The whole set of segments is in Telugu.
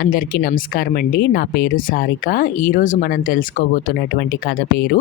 అందరికీ నమస్కారం అండి నా పేరు సారిక. ఈరోజు మనం తెలుసుకోబోతున్నటువంటి కథ పేరు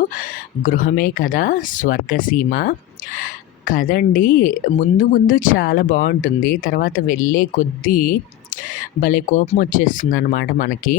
గృహమే కదా స్వర్గసీమ. కథ అండి ముందు ముందు చాలా బాగుంటుంది. తర్వాత వెళ్ళే కొద్దీ భలే కోపం వచ్చేస్తుంది అనమాట మనకి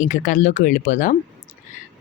ఇంకా కథలోకి వెళ్ళిపోదాం.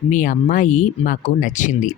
మీ అమ్మాయి మాకు నచ్చింది.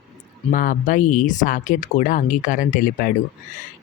మా అబ్బాయి సాకేత్ కూడా అంగీకారం తెలిపాడు.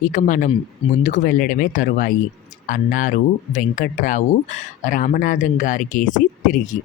ఇక మనం ముందుకు వెళ్ళడమే తరువాయి. అన్నారు వెంకట్రావు రామనాథం గారికేసి తిరిగి.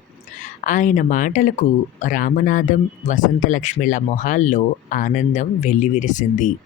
ఆయన మాటలకు రామనాథం వసంతలక్ష్మిల మొహాల్లో ఆనందం వెల్లివిరిసింది.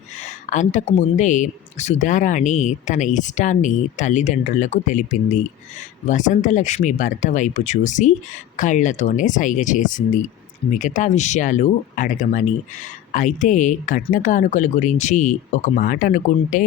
అంతకుముందే సుధారాణి తన ఇష్టాన్ని తల్లిదండ్రులకు తెలిపింది. వసంతలక్ష్మి భర్త వైపు చూసి కళ్ళతోనే సైగ చేసింది. మిగతా విషయాలు అడగమని. అయితే కట్న కానుకల గురించి ఒక మాట అనుకుంటే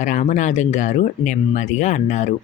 రామనాథం గారు నెమ్మదిగా అన్నారు.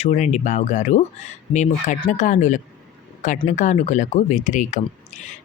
చూడండి బావగారు మేము కట్నకానుల కట్నకానుకలకు వ్యతిరేకం.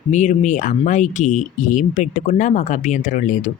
మీరు మీ అమ్మాయికి ఏం పెట్టుకున్నా మాకు అభ్యంతరం లేదు.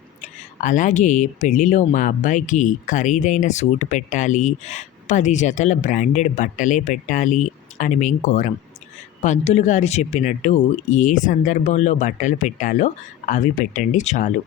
అలాగే పెళ్ళిలో మా అబ్బాయికి ఖరీదైన సూట్ పెట్టాలి పది జతల బ్రాండెడ్ బట్టలే పెట్టాలి అని మేం కోరం. పంతులు గారు చెప్పినట్టు ఏ సందర్భంలో బట్టలు పెట్టాలో అవి పెట్టండి చాలు.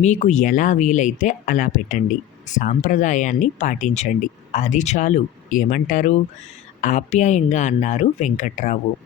మీకు ఎలా వీలైతే అలా పెట్టండి. సాంప్రదాయాన్ని పాటించండి. అది చాలు. ఏమంటారు? ఆప్యాయంగా అన్నారు వెంకట్రావు.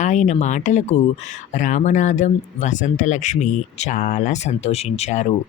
ఆయన మాటలకు రామనాథం వసంతలక్ష్మి చాలా సంతోషించారు.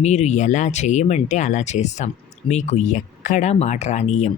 మీరు ఎలా చేయమంటే అలా చేస్తాం. మీకు ఎక్కడా మాట రానీయం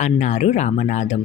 అన్నారు రామనాథం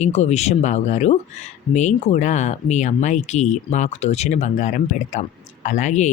ఇంకో విషయం బావగారు. మేం కూడా మీ అమ్మాయికి మాకు తోచిన బంగారం పెడతాం. అలాగే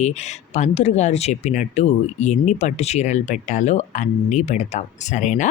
పంతులు గారు చెప్పినట్టు ఎన్ని పట్టు చీరలు పెట్టాలో అన్నీ పెడతాం. సరేనా?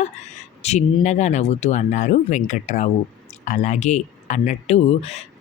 చిన్నగా నవ్వుతూ అన్నారు వెంకట్రావు. అలాగే అన్నట్టు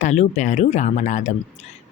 తలూపారు రామనాథం.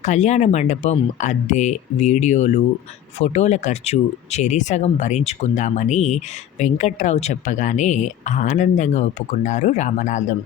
కళ్యాణ మండపం అద్దె వీడియోలు ఫోటోల ఖర్చు చెరిసగం భరించుకుందామని వెంకట్రావు చెప్పగానే ఆనందంగా ఒప్పుకున్నారు రామనాథం.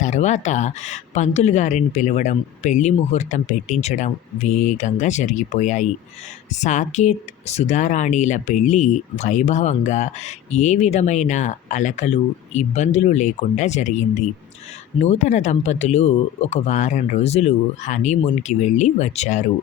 తర్వాత పంతులు గారిని పిలవడం పెళ్ళి ముహూర్తం పెట్టించడం వేగంగా జరిగిపోయాయి. సాకేత్ సుధారాణిల పెళ్ళి వైభవంగా ఏ విధమైన అలకలు ఇబ్బందులు లేకుండా జరిగింది. నూతన దంపతులు ఒక వారం రోజులు హనీమూన్కి వెళ్ళి వచ్చారు.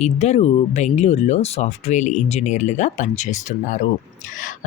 ఇద్దరు బెంగళూరులో సాఫ్ట్వేర్ ఇంజనీర్లుగా పనిచేస్తున్నారు.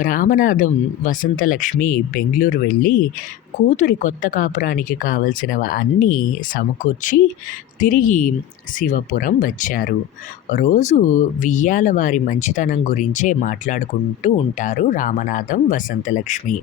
రామనాథం వసంతలక్ష్మి బెంగళూరు వెళ్ళి కూతురి కొత్త కాపురానికి కావలసినవి అన్నీ సమకూర్చి తిరిగి శివపురం వచ్చారు. రోజు వియ్యాల వారి మంచితనం గురించే మాట్లాడుకుంటూ ఉంటారు రామనాథం వసంతలక్ష్మి.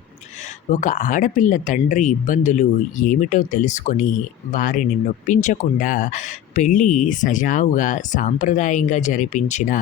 ఒక ఆడపిల్ల తండ్రి ఇబ్బందులు ఏమిటో తెలుసుకొని వారిని నొప్పించకుండా పెళ్ళి సజావుగా సాంప్రదాయంగా జరిపించిన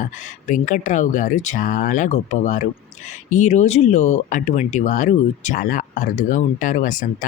వెంకట్రావు గారు చాలా గొప్పవారు. ఈ రోజుల్లో అటువంటి వారు చాలా అరుదుగా ఉంటారు వసంత.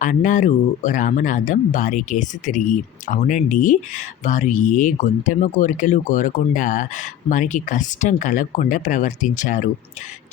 అన్నారు రామనాథం భార్యకేసి తిరిగి. అవునండి వారు ఏ గొంతెమ్మ కోరికలు కోరకుండా మనకి కష్టం కలగకుండా ప్రవర్తించారు.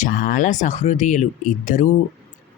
చాలా సహృదయులు ఇద్దరూ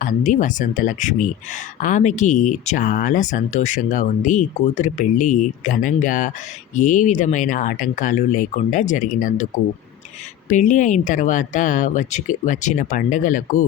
అంది వసంతలక్ష్మి. ఆమెకి చాలా సంతోషంగా ఉంది. కూతురు పెళ్ళి ఘనంగా ఏ విధమైన ఆటంకాలు లేకుండా జరిగినందుకు. పెళ్ళి అయిన తర్వాత వచ్చి వచ్చిన పండగలకు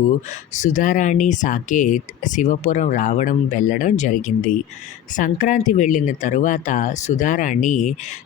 సుధారాణి సాకేత్ శివపురం రావడం వెళ్ళడం జరిగింది. సంక్రాంతి వెళ్ళిన తరువాత సుధారాణి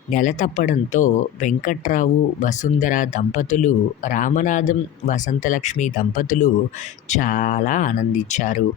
నెల తప్పడంతో వెంకట్రావు వసుంధర దంపతులు రామనాథం వసంతలక్ష్మి దంపతులు చాలా ఆనందించారు.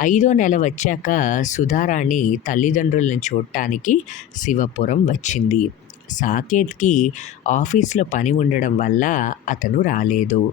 ఐదో నెల వచ్చాక సుధారాణి తల్లిదండ్రులను చూడటానికి శివపురం వచ్చింది. సాకేత్కి ఆఫీస్లో పని ఉండడం వల్ల అతను రాలేదు.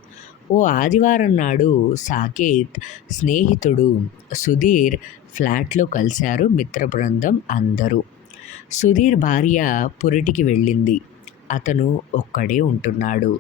ఓ ఆదివారం నాడు సాకేత్ స్నేహితుడు సుధీర్ ఫ్లాట్లో కలిశారు మిత్ర బృందం అందరూ. సుధీర్ భార్య పురిటికి వెళ్ళింది. అతను ఒక్కడే ఉంటున్నాడు.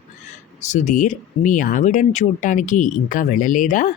సుధీర్ మీ ఆవిడను చూడటానికి ఇంకా వెళ్ళలేదా?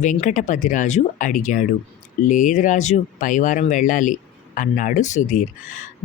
వెంకటపతిరాజు అడిగాడు. లేదు రాజు పైవారం వెళ్ళాలి. అన్నాడు సుధీర్.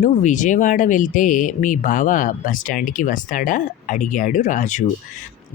నువ్వు విజయవాడ వెళ్తే మీ బావ బస్టాండ్కి వస్తాడా? అడిగాడు రాజు.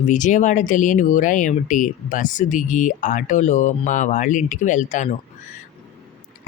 విజయవాడ తెలియని ఊరా ఏమిటి? బస్సు దిగి ఆటోలో మా వాళ్ళ ఇంటికి వెళ్తాను.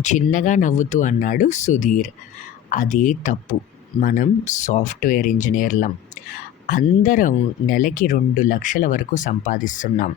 చిన్నగా నవ్వుతూ అన్నాడు సుధీర్. అదే తప్పు. మనం సాఫ్ట్వేర్ ఇంజనీర్లం. అందరం నెలకి రెండు లక్షల వరకు సంపాదిస్తున్నాం.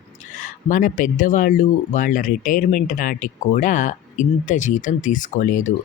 మన పెద్దవాళ్ళు వాళ్ళ రిటైర్మెంట్ నాటికి కూడా ఇంత జీతం తీసుకోలేదు.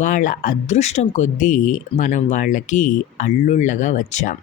వాళ్ళ అదృష్టం కొద్దీ మనం వాళ్ళకి అల్లుళ్ళగా వచ్చాం.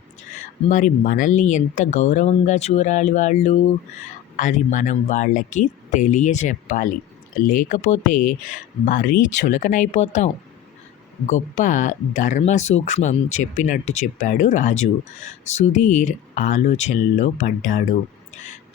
మరి మనల్ని ఎంత గౌరవంగా చూడాలి వాళ్ళు? అది మనం వాళ్ళకి తెలియజెప్పాలి. లేకపోతే మరీ చులకనైపోతాం. గొప్ప ధర్మ సూక్ష్మం చెప్పినట్టు చెప్పాడు రాజు. సుధీర్ ఆలోచనలో పడ్డాడు.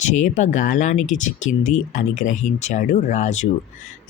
చేప గాలానికి చిక్కింది అని గ్రహించాడు రాజు.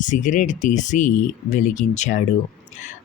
సిగరెట్ తీసి వెలిగించాడు.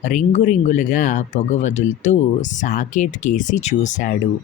రింగు రింగులుగా పొగ వదులుతూ సాకేత్ కేసి చూశాడు.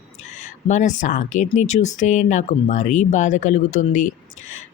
మన సాకేత్ని చూస్తే నాకు మరీ బాధ కలుగుతుంది.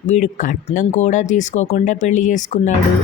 వీడు కట్నం కూడా తీసుకోకుండా పెళ్ళి చేసుకున్నాడు.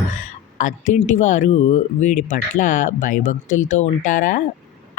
అత్తింటి వారు వీడి పట్ల భయభక్తులతో ఉంటారా?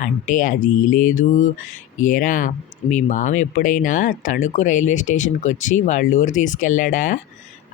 అంటే అది లేదు. ఏరా మీ మామ ఎప్పుడైనా తణుకు రైల్వే స్టేషన్కి వచ్చి వాళ్ళ ఊరు తీసుకెళ్ళాడా?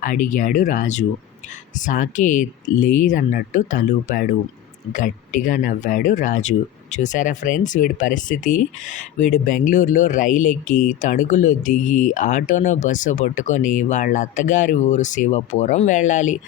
అడిగాడు రాజు. సాకేత్ లేదన్నట్టు తలూపాడు. గట్టిగా నవ్వాడు రాజు. చూసారా ఫ్రెండ్స్ వీడి పరిస్థితి? వీడు బెంగళూరులో రైలు ఎక్కి తణుకులో దిగి ఆటోనో బస్సు పట్టుకొని వాళ్ళ అత్తగారి ఊరు శివపురం వెళ్ళాలి.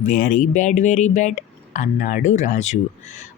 వెరీ బ్యాడ్ వెరీ బ్యాడ్ అన్నాడు రాజు.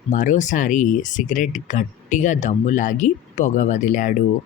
మరోసారి సిగరెట్ గట్టిగా దమ్ములాగి పొగ వదిలాడు.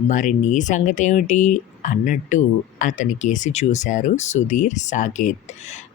మరి నీ సంగతి ఏమిటి అన్నట్టు అతని కేసి చూశారు సుధీర్ సాకేత్.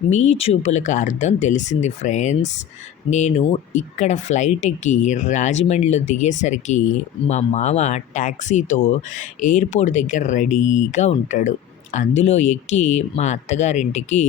మీ చూపులకు అర్థం తెలిసింది ఫ్రెండ్స్. నేను ఇక్కడ ఫ్లైట్ ఎక్కి రాజమండ్రిలో దిగేసరికి మా మామ ట్యాక్సీతో ఎయిర్పోర్ట్ దగ్గర రెడీగా ఉంటాడు. అందులో ఎక్కి మా అత్తగారింటికి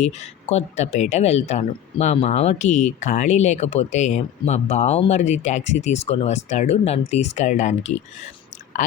కొత్తపేట వెళ్తాను. మా మామకి ఖాళీ లేకపోతే మా బావమరిది ట్యాక్సీ తీసుకొని వస్తాడు నన్ను తీసుకెళ్ళడానికి.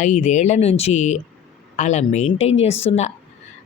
ఐదేళ్ళ నుంచి అలా మెయింటైన్ చేస్తున్నా.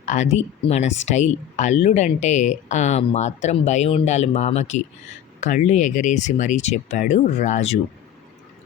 అది మన స్టైల్. అల్లుడంటే ఆ మాత్రం భయం ఉండాలి మామకి. కళ్ళు ఎగరేసి మరీ చెప్పాడు రాజు.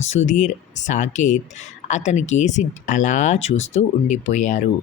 సుధీర్ సాకేత్ అతని కేసి అలా చూస్తూ ఉండిపోయారు.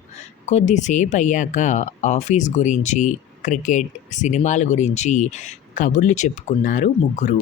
కొద్దిసేపు అయ్యాక ఆఫీస్ గురించి క్రికెట్ సినిమాల గురించి కబుర్లు చెప్పుకున్నారు ముగ్గురు.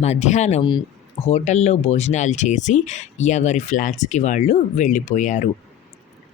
మధ్యాహ్నం హోటల్లో భోజనాలు చేసి ఎవరి ఫ్లాట్స్కి వాళ్ళు వెళ్ళిపోయారు.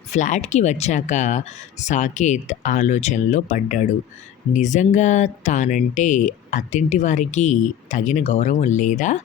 ఫ్లాట్కి వచ్చాక సాకేత్ ఆలోచనలో పడ్డాడు. నిజంగా తానంటే అత్తింటి వారికి తగిన గౌరవం లేదా?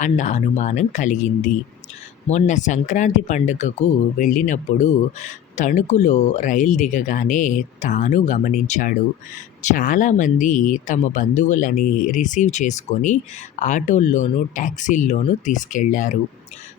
అన్న అనుమానం కలిగింది. మొన్న సంక్రాంతి పండుగకు వెళ్ళినప్పుడు తణుకులో రైలు దిగగానే తాను గమనించాడు. చాలామంది తమ బంధువులని రిసీవ్ చేసుకొని ఆటోల్లోనూ ట్యాక్సీల్లోనూ తీసుకెళ్ళారు.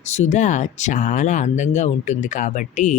సుధా చాలా అందంగా ఉంటుంది కాబట్టి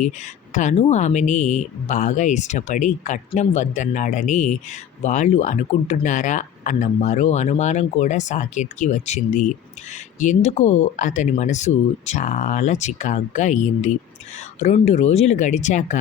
తను ఆమెని బాగా ఇష్టపడి కట్నం వద్దన్నాడని వాళ్ళు అనుకుంటున్నారా అన్న మరో అనుమానం కూడా సాకేత్కి వచ్చింది. ఎందుకో అతని మనసు చాలా చికాగ్గా అయ్యింది. రెండు రోజులు గడిచాక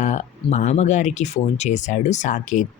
మామగారికి ఫోన్ చేశాడు సాకేత్.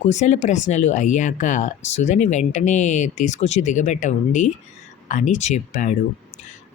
కుశల ప్రశ్నలు అయ్యాక సుధని వెంటనే తీసుకొచ్చి దిగబెట్ట ఉండి అని చెప్పాడు.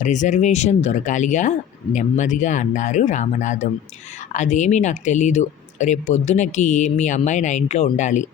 రిజర్వేషన్ దొరకాలిగా? నెమ్మదిగా అన్నారు రామనాథం. అదేమీ నాకు తెలీదు. రేపు పొద్దునకి మీ అమ్మాయి నా ఇంట్లో ఉండాలి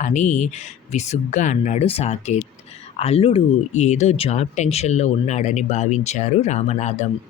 అని విసుగ్గా అన్నాడు సాకేత్. అల్లుడు ఏదో జాబ్ టెన్షన్లో ఉన్నాడని భావించారు రామనాథం.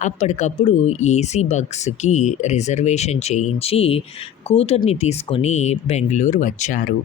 అప్పటికప్పుడు ఏసీ బగ్స్కి రిజర్వేషన్ చేయించి కూతుర్ని తీసుకొని బెంగళూరు వచ్చారు.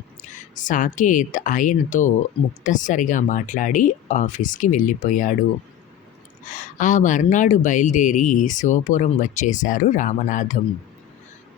సాకేత్ ఆయనతో ముక్తసరిగా మాట్లాడి ఆఫీస్కి వెళ్ళిపోయాడు. ఆ మర్నాడు బయలుదేరి శివపురం వచ్చేశారు రామనాథం.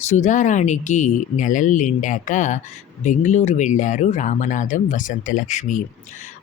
సుధారాణికి నెలలు నిండాక బెంగళూరు వెళ్ళారు రామనాథం వసంతలక్ష్మి.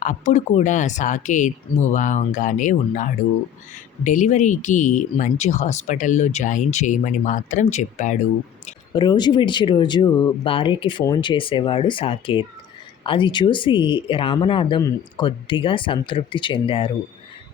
అప్పుడు కూడా సాకేత్ ముభావంగానే ఉన్నాడు. డెలివరీకి మంచి హాస్పిటల్లో జాయిన్ చేయమని మాత్రం చెప్పాడు. రోజు విడిచి రోజు భార్యకి ఫోన్ చేసేవాడు సాకేత్. అది చూసి రామనాథం కొద్దిగా సంతృప్తి చెందారు.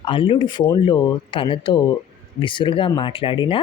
అల్లుడు ఫోన్లో తనతో విసురుగా మాట్లాడిన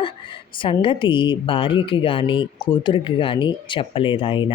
సంగతి భార్యకి కానీ కూతురికి కానీ చెప్పలేదాయన.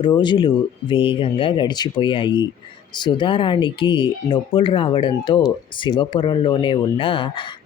రోజులు వేగంగా గడిచిపోయాయి. సుధారాణికి నొప్పులు రావడంతో శివపురంలోనే ఉన్న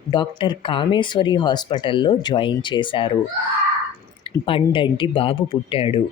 డాక్టర్ కామేశ్వరి హాస్పిటల్లో జాయిన్ చేశారు. పండంటి బాబు పుట్టాడు.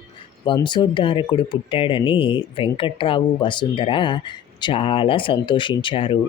వంశోద్ధారకుడు పుట్టాడని వెంకట్రావు వసుంధర చాలా సంతోషించారు.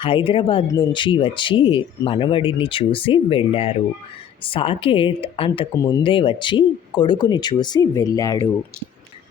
హైదరాబాద్ నుంచి వచ్చి మనవడిని చూసి వెళ్ళారు. సాకేత్ అంతకు ముందే వచ్చి కొడుకుని చూసి వెళ్ళాడు.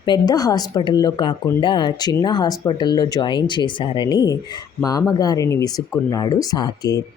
పెద్ద హాస్పిటల్లో కాకుండా చిన్న హాస్పిటల్లో జాయిన్ చేశారని మామగారిని విసుక్కున్నాడు సాకేత్.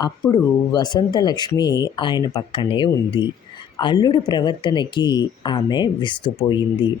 అప్పుడు వసంతలక్ష్మి ఆయన పక్కనే ఉంది. అల్లుడి ప్రవర్తనకి ఆమె విస్తుపోయింది.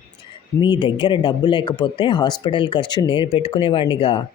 మీ దగ్గర డబ్బు లేకపోతే హాస్పిటల్ ఖర్చు నేను పెట్టుకునేవాడినిగా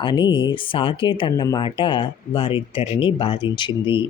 అని సాకేత్ అన్నమాట వారిద్దరిని బాధించింది.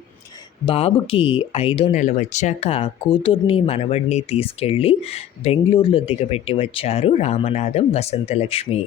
బాబుకి ఐదో నెల వచ్చాక కూతుర్ని మనవడిని తీసుకెళ్ళి బెంగళూరులో దిగబెట్టి వచ్చారు రామనాథం వసంతలక్ష్మి.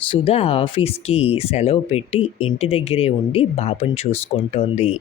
సుధా ఆఫీస్కి సెలవు పెట్టి ఇంటి దగ్గరే ఉండి బాబుని చూసుకుంటోంది.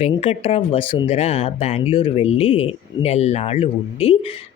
వెంకట్రావ్ వసుంధర బెంగళూరు వెళ్ళి నెలనాళ్ళు ఉండి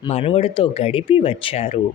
మనవడితో గడిపి వచ్చారు.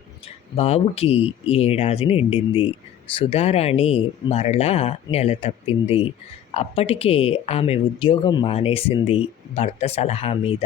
బాబుకి ఏడాది నిండింది. సుధారాణి మరలా నెల తప్పింది. అప్పటికే ఆమె ఉద్యోగం మానేసింది భర్త సలహా మీద.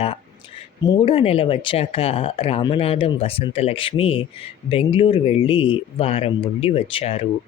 మూడో నెల వచ్చాక రామనాథం వసంతలక్ష్మి బెంగళూరు వెళ్ళి వారం ఉండి వచ్చారు.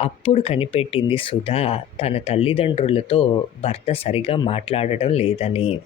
అప్పుడు కనిపెట్టింది సుధా తన తల్లిదండ్రులతో భర్త సరిగా మాట్లాడడం లేదని.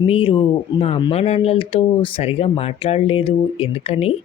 మీరు మా అమ్మానాన్నలతో సరిగా మాట్లాడలేదు ఎందుకని?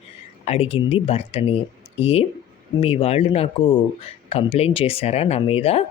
అడిగింది భర్తని. ఏ? మీ వాళ్ళు నాకు కంప్లైంట్ చేశారా నా మీద?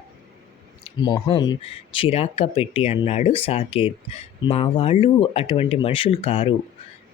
మొహం చిరాక్క పెట్టి అన్నాడు సాకేత్. మా వాళ్ళు అటువంటి మనుషులు కారు.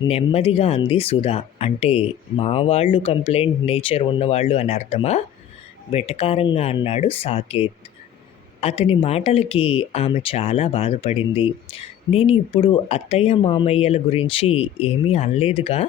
నెమ్మదిగా అంది సుధా. అంటే మా వాళ్ళు కంప్లైంట్ నేచర్ ఉన్నవాళ్ళు అని అర్థమా? వెటకారంగా అన్నాడు సాకేత్. అతని మాటలకి ఆమె చాలా బాధపడింది. నేను ఇప్పుడు అత్తయ్య మామయ్యల గురించి ఏమీ అనలేదుగా?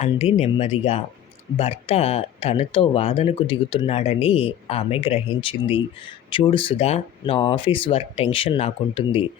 అంది నెమ్మదిగా. భర్త తనతో వాదనకు దిగుతున్నాడని ఆమె గ్రహించింది. చూడు సుధా నా ఆఫీస్ వర్క్ టెన్షన్ నాకుంటుంది.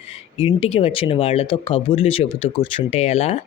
ఇంటికి వచ్చిన వాళ్ళతో కబుర్లు చెబుతూ కూర్చుంటే ఎలా?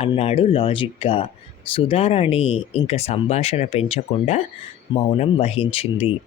అన్నాడు లాజిక్గా. సుధారాణి ఇంక సంభాషణ పెంచకుండా మౌనం వహించింది.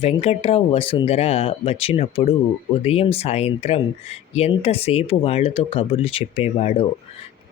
వెంకట్రావు వసుంధర వచ్చినప్పుడు ఉదయం సాయంత్రం ఎంతసేపు వాళ్ళతో కబుర్లు చెప్పేవాడో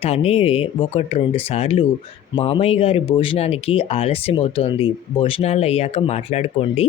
తనే ఒకటి రెండు సార్లు మామయ్య గారి భోజనానికి ఆలస్యం అవుతోంది భోజనాలు అయ్యాక మాట్లాడుకోండి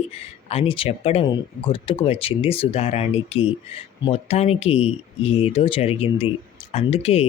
అని చెప్పడం గుర్తుకు వచ్చింది సుధారాణికి. మొత్తానికి ఏదో జరిగింది. అందుకే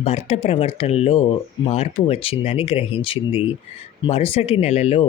భర్త ప్రవర్తనలో మార్పు వచ్చిందని గ్రహించింది. మరుసటి నెలలో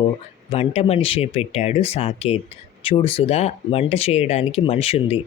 వంట మనిషిని పెట్టాడు సాకేత్. చూడు సుధా వంట చేయడానికి మనిషి ఉంది.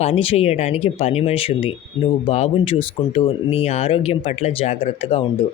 పని చేయడానికి పని మనిషి ఉంది. నువ్వు బాబుని చూసుకుంటూ నీ ఆరోగ్యం పట్ల జాగ్రత్తగా ఉండు.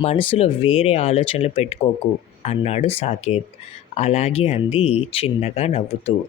మనసులో వేరే ఆలోచనలు పెట్టుకోకు అన్నాడు సాకేత్. అలాగే అంది చిన్నగా నవ్వుతూ.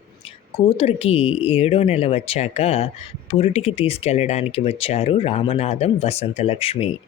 కూతురికి ఏడో నెల వచ్చాక పురిటికి తీసుకెళ్ళడానికి వచ్చారు రామనాథం వసంతలక్ష్మి.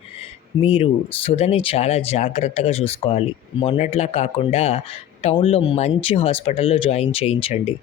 మీరు సుధని చాలా జాగ్రత్తగా చూసుకోవాలి. మొన్నట్లా కాకుండా టౌన్లో మంచి హాస్పిటల్లో జాయిన్ చేయించండి.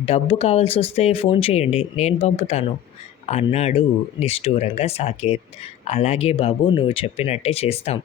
డబ్బు కావాల్సి వస్తే ఫోన్ చేయండి నేను పంపుతాను అన్నాడు నిష్ఠూరంగా సాకేత్. అలాగే బాబు నువ్వు చెప్పినట్టే చేస్తాం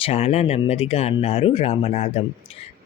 చాలా నెమ్మదిగా అన్నారు రామనాథం.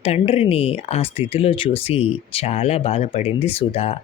తండ్రిని ఆ స్థితిలో చూసి చాలా బాధపడింది సుధా.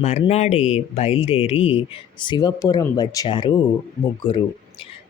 మర్నాడే బయలుదేరి శివపురం వచ్చారు ముగ్గురు.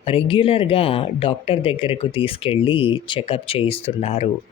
రెగ్యులర్గా డాక్టర్ దగ్గరకు తీసుకెళ్ళి చెకప్ చేయిస్తున్నారు.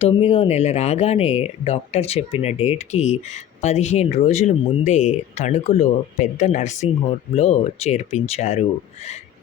తొమ్మిదో నెల రాగానే డాక్టర్ చెప్పిన డేట్కి పదిహేను రోజుల ముందే తణుకులో పెద్ద నర్సింగ్ హోమ్లో చేర్పించారు.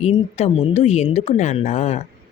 ఇంత ముందు ఎందుకు నాన్న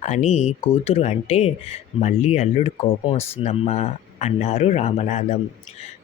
అని కూతురు అంటే మళ్ళీ అల్లుడు కోపం వస్తుందమ్మా అన్నారు రామనాథం.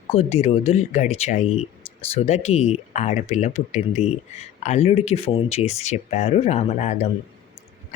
కొద్ది రోజులు గడిచాయి. సుధకి ఆడపిల్ల పుట్టింది. అల్లుడికి ఫోన్ చేసి చెప్పారు రామనాథం.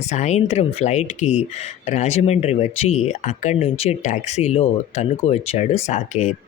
సాయంత్రం ఫ్లైట్కి రాజమండ్రి వచ్చి అక్కడి నుంచి ట్యాక్సీలో తణుకు వచ్చాడు సాకేత్.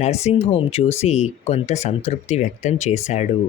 నర్సింగ్ హోమ్ చూసి కొంత సంతృప్తి వ్యక్తం చేశాడు.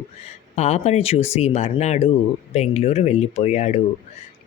పాపని చూసి మర్నాడు బెంగళూరు వెళ్ళిపోయాడు.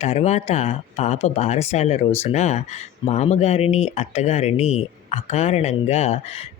తర్వాత పాప బారసాల రోజున మామగారిని అత్తగారిని అకారణంగా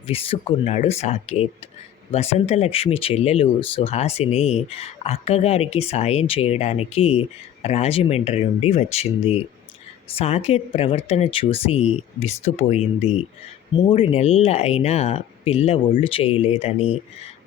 విసుక్కున్నాడు సాకేత్. వసంతలక్ష్మి చెల్లెలు సుహాసిని అక్కగారికి సాయం చేయడానికి రాజమండ్రి నుండి వచ్చింది. సాకేత్ ప్రవర్తన చూసి విస్తుపోయింది. మూడు నెలల అయినా పిల్ల ఒళ్ళు చేయలేదని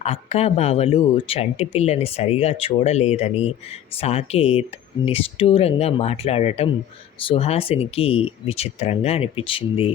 అక్కా బావలు చంటి పిల్లని సరిగా చూడలేదని సాకేత్ నిష్ఠూరంగా మాట్లాడటం సుహాసినికి విచిత్రంగా అనిపించింది.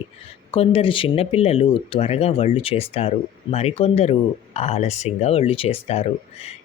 కొందరు చిన్నపిల్లలు త్వరగా వళ్ళు చేస్తారు. మరికొందరు ఆలస్యంగా వళ్ళు చేస్తారు.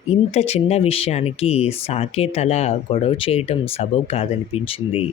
ఇంత చిన్న విషయానికి సాకే తల గొడవ చేయటం సబబు కాదనిపించింది.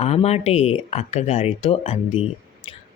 ఆ మాటే అక్కగారితో అంది.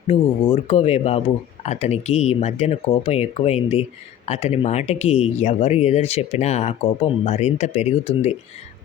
నువ్వు ఊరుకోవే బాబు. అతనికి ఈ మధ్యన కోపం ఎక్కువైంది. అతని మాటకి ఎవరు ఎదురు చెప్పినా ఆ కోపం మరింత పెరుగుతుంది.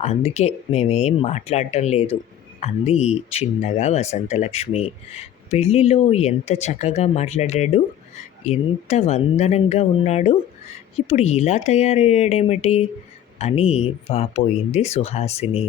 అందుకే మేమేం మాట్లాడటం లేదు అంది చిన్నగా వసంతలక్ష్మి. పెళ్ళిలో ఎంత చక్కగా మాట్లాడాడు ఎంత వందనంగా ఉన్నాడు ఇప్పుడు ఇలా తయారయ్యాడేమిటి అని వాపోయింది సుహాసిని.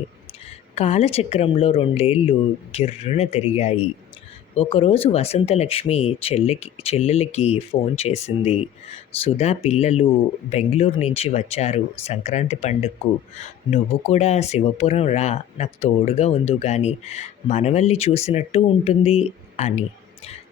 కాలచక్రంలో రెండేళ్ళు గిర్రున తిరిగాయి. ఒకరోజు వసంతలక్ష్మి చెల్లెకి చెల్లెలికి ఫోన్ చేసింది. సుధా పిల్లలు బెంగళూరు నుంచి వచ్చారు సంక్రాంతి పండుగకు నువ్వు కూడా శివపురం రా నాకు తోడుగా ఉందు కానీ మనవల్లి చూసినట్టు ఉంటుంది. అని.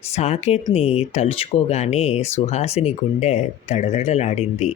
సాకేత్ని తలుచుకోగానే సుహాసిని గుండె దడదడలాడింది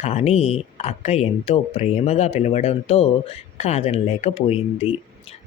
కానీ అక్క ఎంతో ప్రేమగా పిలవడంతో కాదనలేకపోయింది.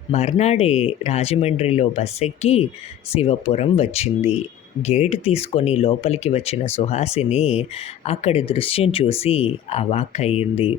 మర్నాడే రాజమండ్రిలో బస్సెక్కి శివపురం వచ్చింది. గేటు తీసుకొని లోపలికి వచ్చిన సుహాసిని అక్కడి దృశ్యం చూసి అవాక్కయ్యింది.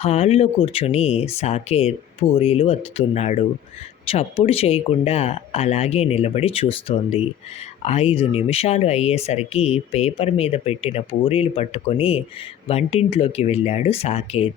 హాల్లో కూర్చొని సాకేత్ పూరీలు వత్తుతున్నాడు. చప్పుడు చేయకుండా అలాగే నిలబడి చూస్తోంది. ఐదు నిమిషాలు అయ్యేసరికి పేపర్ మీద పెట్టిన పూరీలు పట్టుకొని వంటింట్లోకి వెళ్ళాడు సాకేత్.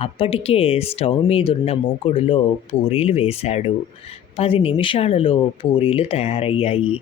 అప్పటికే స్టవ్ మీదున్న మూకుడులో పూరీలు వేశాడు. పది నిమిషాలలో పూరీలు తయారయ్యాయి.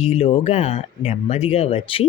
ఈలోగా నెమ్మదిగా వచ్చి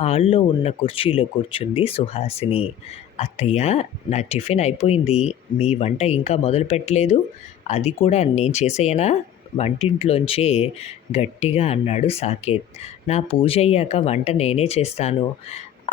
హాల్లో ఉన్న కుర్చీలో కూర్చుంది సుహాసిని. అత్తయ్య నా టిఫిన్ అయిపోయింది. మీ వంట ఇంకా మొదలు పెట్టలేదు అది కూడా నేను చేసేయనా? వంటింట్లోంచే గట్టిగా అన్నాడు సాకేత్. నా పూజ అయ్యాక వంట నేనే చేస్తాను.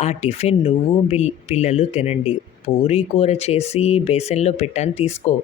ఆ టిఫిన్ నువ్వు పిల్లలు తినండి. పూరీ కూర చేసి బేసన్లో పెట్టాను తీసుకో.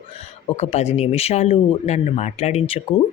ఒక పది నిమిషాలు నన్ను మాట్లాడించకు.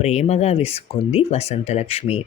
ప్రేమగా విసుక్కుంది వసంతలక్ష్మి.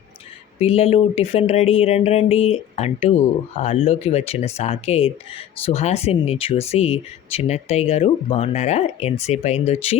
పిల్లలు టిఫిన్ రెడీ రండి రండి అంటూ హాల్లోకి వచ్చిన సాకేత్ సుహాసిని చూసి చిన్నత్తయ్య గారు బాగున్నారా ఎంతసేపు అయింది వచ్చి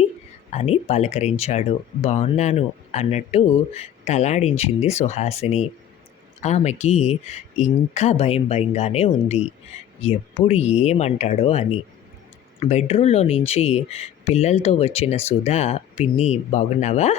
అని పలకరించాడు. బాగున్నాను అన్నట్టు తలాడించింది సుహాసిని. ఆమెకి ఇంకా భయం భయంగానే ఉంది. ఎప్పుడు ఏమంటాడో అని. బెడ్రూమ్లో నుంచి పిల్లలతో వచ్చిన సుధా పిన్ని బాగున్నావా?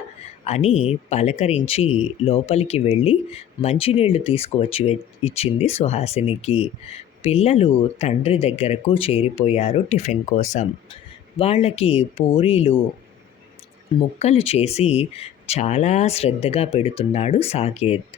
అని పలకరించి లోపలికి వెళ్ళి మంచినీళ్ళు తీసుకువచ్చి ఇచ్చింది సుహాసినికి. పిల్లలు తండ్రి దగ్గరకు చేరిపోయారు టిఫిన్ కోసం. వాళ్ళకి పూరీలు ముక్కలు చేసి చాలా శ్రద్ధగా పెడుతున్నాడు సాకేత్.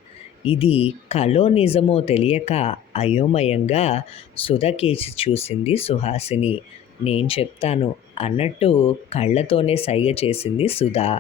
ఇది కలో నిజమో తెలియక అయోమయంగా సుధకేసి చూసింది సుహాసిని. నేను చెప్తాను అన్నట్టు కళ్ళతోనే సైగ చేసింది సుధా.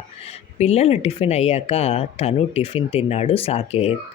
పిల్లల టిఫిన్ అయ్యాక తను టిఫిన్ తిన్నాడు సాకేత్.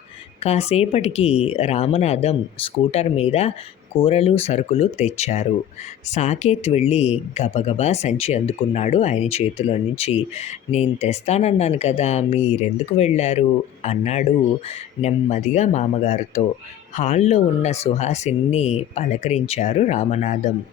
కాసేపటికి రామనాథం స్కూటర్ మీద కూరలు సరుకులు తెచ్చారు. సాకేత్ వెళ్ళి గబగబా సంచి అందుకున్నాడు ఆయన చేతిలో నుంచి. నేను తెస్తానన్నాను కదా మీరెందుకు వెళ్ళారు? అన్నాడు నెమ్మదిగా మామగారితో. హాల్లో ఉన్న సుహాసిన్ని పలకరించారు రామనాథం.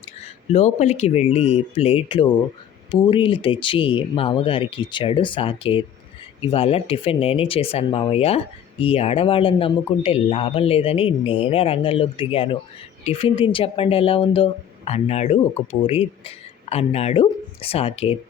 లోపలికి వెళ్ళి ప్లేట్లో పూరీలు తెచ్చి మామగారికి ఇచ్చాడు సాకేత్. ఇవాళ టిఫిన్ నేనే చేశాను మామయ్య ఈ ఆడవాళ్ళని నమ్ముకుంటే లాభం లేదని నేనే రంగంలోకి దిగాను. టిఫిన్ తిని చెప్పండి ఎలా ఉందో? అన్నాడు ఒక పూరి అన్నాడు సాకేత్.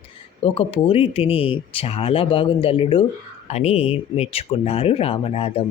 ఒక పూరి తిని చాలా బాగుంది అల్లుడు అని మెచ్చుకున్నారు రామనాథం.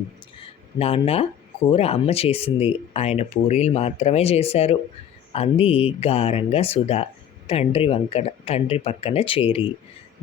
నాన్న కూర అమ్మ చేసింది. ఆయన పూరీలు మాత్రమే చేశారు అంది గారంగా సుధా. తండ్రి వంకన తండ్రి పక్కన చేరి.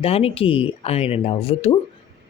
దానికి ఆయన నవ్వుతూ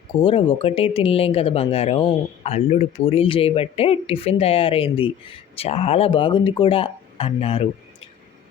కూర ఒకటే తినలేం కదా బంగారం. అల్లుడు పూరీలు చేయబట్టే టిఫిన్ తయారైంది. చాలా బాగుంది కూడా అన్నారు.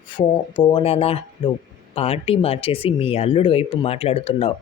ఫో పోననా నువ్వు పార్టీ మార్చేసి మీ అల్లుడు వైపు మాట్లాడుతున్నావు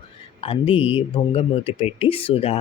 అంది బొంగమూతి పెట్టి సుధా.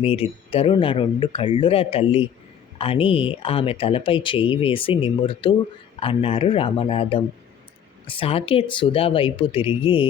మీరిద్దరూ నా రెండు కళ్ళురా తల్లి అని ఆమె తలపై చేయి వేసి నిమురుతూ అన్నారు రామనాథం. సాకేత్ సుధా వైపు తిరిగి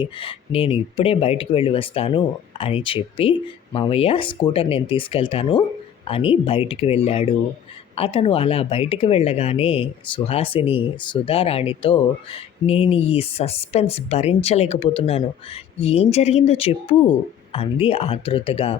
నేను ఇప్పుడే బయటికి వెళ్ళి వస్తాను అని చెప్పి మావయ్య స్కూటర్ నేను తీసుకెళ్తాను అని బయటికి వెళ్ళాడు. అతను అలా బయటికి వెళ్ళగానే సుహాసిని సుధారాణితో నేను ఈ సస్పెన్స్ భరించలేకపోతున్నాను. ఏం జరిగిందో చెప్పు అంది ఆతృతగా.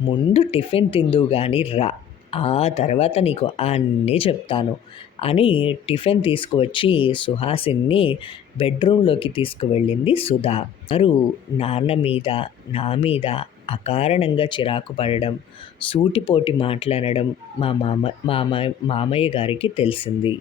ముందు టిఫిన్ తిందువు కానీ రా. ఆ తర్వాత నీకు అన్నీ చెప్తాను. అని టిఫిన్ తీసుకువచ్చి సుహాసిన్ని బెడ్రూమ్లోకి తీసుకువెళ్ళింది సుధా. అరు నాన్న మీద నా మీద అకారణంగా చిరాకు పడడం సూటిపోటి మాట్లాడడం మా మామ మామ మామయ్య గారికి తెలిసింది.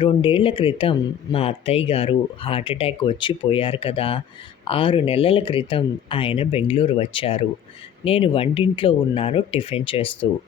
రెండేళ్ళ క్రితం మా అత్తయ్య గారు హార్ట్అటాక్ వచ్చి పోయారు కదా. ఆరు నెలల క్రితం ఆయన బెంగళూరు వచ్చారు. నేను వంటింట్లో ఉన్నాను టిఫిన్ చేస్తూ.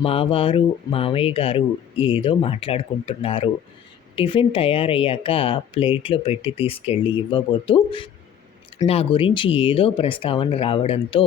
మావారు మావయ్య గారు ఏదో మాట్లాడుకుంటున్నారు. టిఫిన్ తయారయ్యాక ప్లేట్లో పెట్టి తీసుకెళ్ళి ఇవ్వబోతూ నా గురించి ఏదో ప్రస్తావన రావడంతో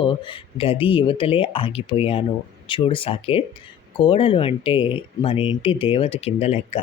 గది యువతలే ఆగిపోయాను. చూడు సాకేత్ కోడలు అంటే మన ఇంటి దేవత కింద లెక్క.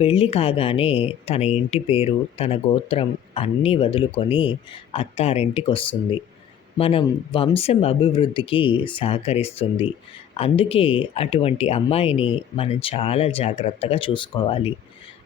పెళ్ళి కాగానే తన ఇంటి పేరు తన గోత్రం అన్నీ వదులుకొని అత్తారింటికి వస్తుంది మనం వంశం అభివృద్ధికి సహకరిస్తుంది. అందుకే అటువంటి అమ్మాయిని మనం చాలా జాగ్రత్తగా చూసుకోవాలి.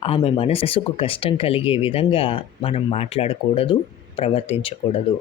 ఆమె మనసుకు కష్టం కలిగే విధంగా మనం మాట్లాడకూడదు ప్రవర్తించకూడదు.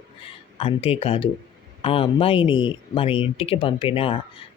అంతేకాదు ఆ అమ్మాయిని మన ఇంటికి పంపిన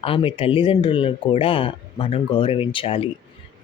ఆమె తల్లిదండ్రులను కూడా మనం గౌరవించాలి.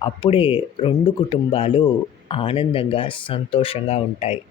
అప్పుడే రెండు కుటుంబాలు ఆనందంగా సంతోషంగా ఉంటాయి.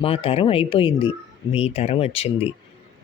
మా తరం అయిపోయింది మీ తరం వచ్చింది.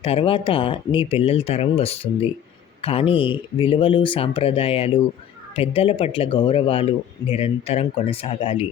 తర్వాత నీ పిల్లల తరం వస్తుంది. కానీ విలువలు సాంప్రదాయాలు పెద్దల పట్ల గౌరవాలు నిరంతరం కొనసాగాలి.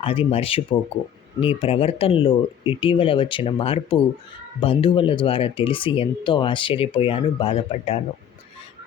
అది మర్చిపోకు. నీ ప్రవర్తనలో ఇటీవల వచ్చిన మార్పు బంధువుల ద్వారా తెలిసి ఎంతో ఆశ్చర్యపోయాను బాధపడ్డాను.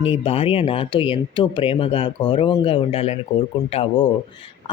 నీ భార్య నాతో ఎంతో ప్రేమగా గౌరవంగా ఉండాలని కోరుకుంటావో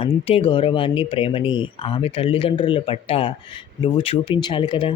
అంతే గౌరవాన్ని ప్రేమని ఆమె తల్లిదండ్రుల పట్ల నువ్వు చూపించాలి కదా!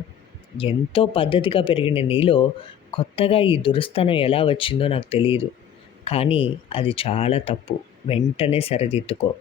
ఎంతో పద్ధతిగా పెరిగిన నీలో కొత్తగా ఈ దురస్థనం ఎలా వచ్చిందో నాకు తెలియదు కానీ అది చాలా తప్పు. వెంటనే సరిదిద్దుకో.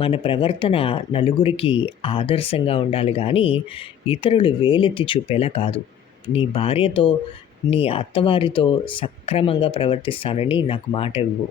మన ప్రవర్తన నలుగురికి ఆదర్శంగా ఉండాలి కానీ ఇతరులు వేలెత్తి చూపేలా కాదు. నీ భార్యతో నీ అత్తవారితో సక్రమంగా ప్రవర్తిస్తానని నాకు మాట ఇవ్వు.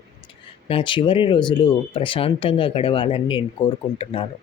నా చివరి రోజులు ప్రశాంతంగా గడవాలని నేను కోరుకుంటున్నాను.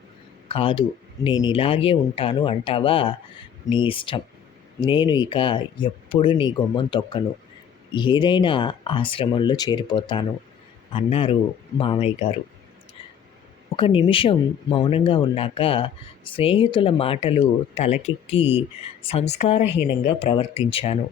కాదు నేను ఇలాగే ఉంటాను అంటావా? నీ ఇష్టం. నేను ఇక ఎప్పుడు నీ గుమ్మం తొక్కను. ఏదైనా ఆశ్రమంలో చేరిపోతాను అన్నారు మామయ్య గారు. ఒక నిమిషం మౌనంగా ఉన్నాక స్నేహితుల మాటలు తలకెక్కి సంస్కారహీనంగా ప్రవర్తించాను.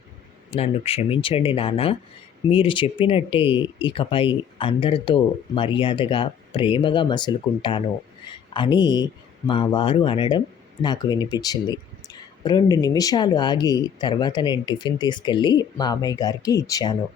నన్ను క్షమించండి నాన్న మీరు చెప్పినట్టే ఇకపై అందరితో మర్యాదగా ప్రేమగా మసులుకుంటాను అని మా వారు అనడం నాకు వినిపించింది. రెండు నిమిషాలు ఆగి తర్వాత నేను టిఫిన్ తీసుకెళ్ళి మా అమ్మాయి గారికి ఇచ్చాను.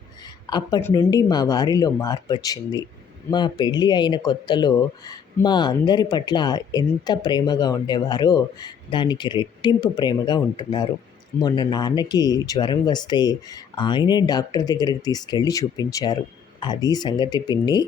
అప్పటి నుండి మా వారిలో మార్పు వచ్చింది మా పెళ్ళి అయిన కొత్తలో మా అందరి పట్ల ఎంత ప్రేమగా ఉండేవారో దానికి రెట్టింపు ప్రేమగా ఉంటున్నారు. మొన్న నాన్నకి జ్వరం వస్తే ఆయనే డాక్టర్ దగ్గరికి తీసుకెళ్ళి చూపించారు. అది సంగతి పిన్ని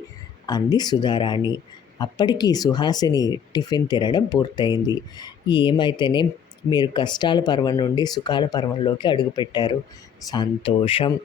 అంది సుధారాణి. అప్పటికి సుహాసిని టిఫిన్ తినడం పూర్తయింది. ఏమైతేనే మీరు కష్టాల పర్వం నుండి సుఖాల పర్వంలోకి అడుగుపెట్టారు. సంతోషం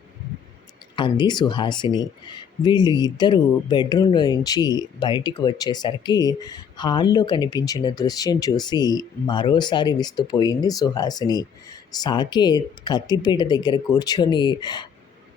అంది సుహాసిని. వీళ్ళు ఇద్దరూ బెడ్రూమ్లో నుంచి బయటికి వచ్చేసరికి హాల్లో కనిపించిన దృశ్యం చూసి మరోసారి విస్తుపోయింది సుహాసిని. సాకేత్ కత్తిపీట దగ్గర కూర్చొని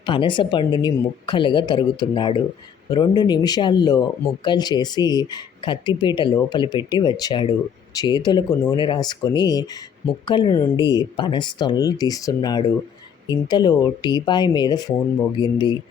పనస పండుని ముక్కలుగా తరుగుతున్నాడు. రెండు నిమిషాల్లో ముక్కలు చేసి కత్తిపీట లోపలి పెట్టి వచ్చాడు. చేతులకు నూనె రాసుకొని ముక్కల నుండి పనస్తొనలు తీస్తున్నాడు. ఇంతలో టీపాయ్ మీద ఫోన్ మోగింది.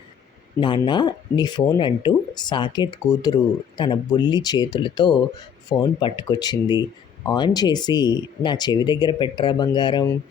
నాన్న నీ ఫోన్ అంటూ సాకేత్ కూతురు తన బుల్లి చేతులతో ఫోన్ పట్టుకొచ్చింది. ఆన్ చేసి నా చెవి దగ్గర పెట్టరా బంగారం?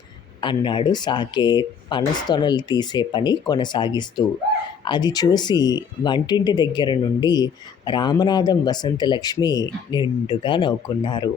అన్నాడు సాకేత్ పనస్తొనలు తీసే పని కొనసాగిస్తూ. అది చూసి వంటింటి దగ్గర నుండి రామనాథం వసంతలక్ష్మి నిండుగా నవ్వుకున్నారు.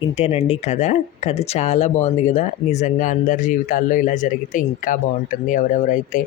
ఇంతేనండి కథ. కథ చాలా బాగుంది కదా. నిజంగా అందరి జీవితాల్లో ఇలా జరిగితే ఇంకా బాగుంటుంది. ఎవరెవరైతే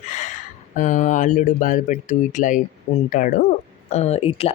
అల్లుడు బాధపెడుతూ ఇట్లా ఉంటాడో ఇట్లా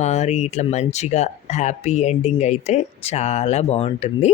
మారి ఇట్లా మంచిగా హ్యాపీ ఎండింగ్ అయితే చాలా బాగుంటుంది.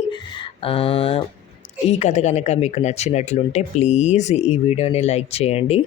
ఈ కథ కనుక మీకు నచ్చినట్లుంటే ప్లీజ్ ఈ వీడియోని లైక్ చేయండి.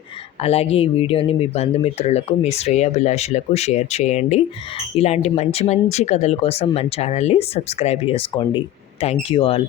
అలాగే ఈ వీడియోని మీ బంధుమిత్రులకు మీ శ్రేయాభిలాషులకు షేర్ చేయండి. ఇలాంటి మంచి మంచి కథల కోసం మన ఛానల్ని సబ్స్క్రైబ్ చేసుకోండి. Thank you all.